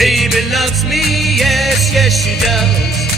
loves me, yes, yes, she does.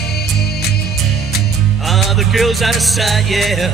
Ah, the girl's out of sight, yeah.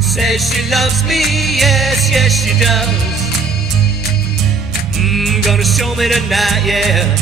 Says she loves me, yes, yes, she does. Mm, gonna show me tonight, yeah.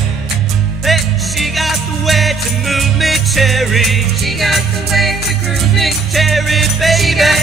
Hey, she got the way to move me, cherry. She got the way to groove me. Cherry, baby.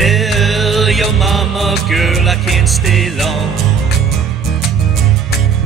Tell your mama, girl, I can't stay long.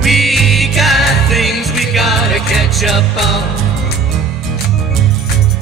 We got things we gotta catch up on.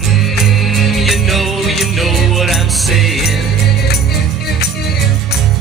Mm, you know, you know what I'm saying.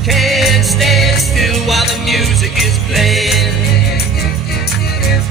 Can't stand still while the music is playing.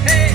Hey.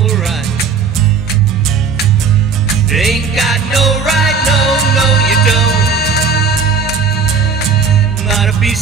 Alright. Ain't got no,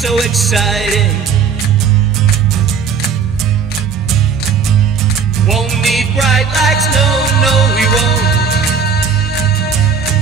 so exciting. Won't need bright lights, no, no, we won't.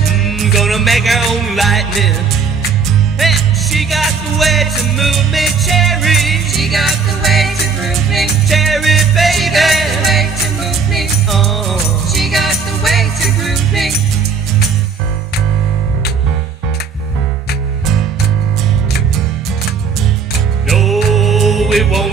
Mm, gonna make our own lightning.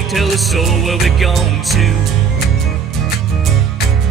Tell us soul where we're going to.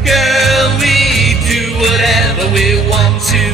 Girl, we do whatever we want to.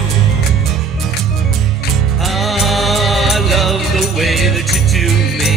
Ah, I love the way that you do me.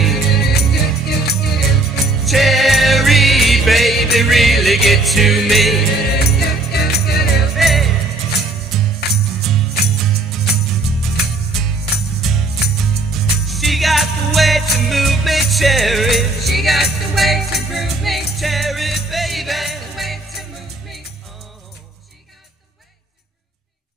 Cherry, baby, really get to me.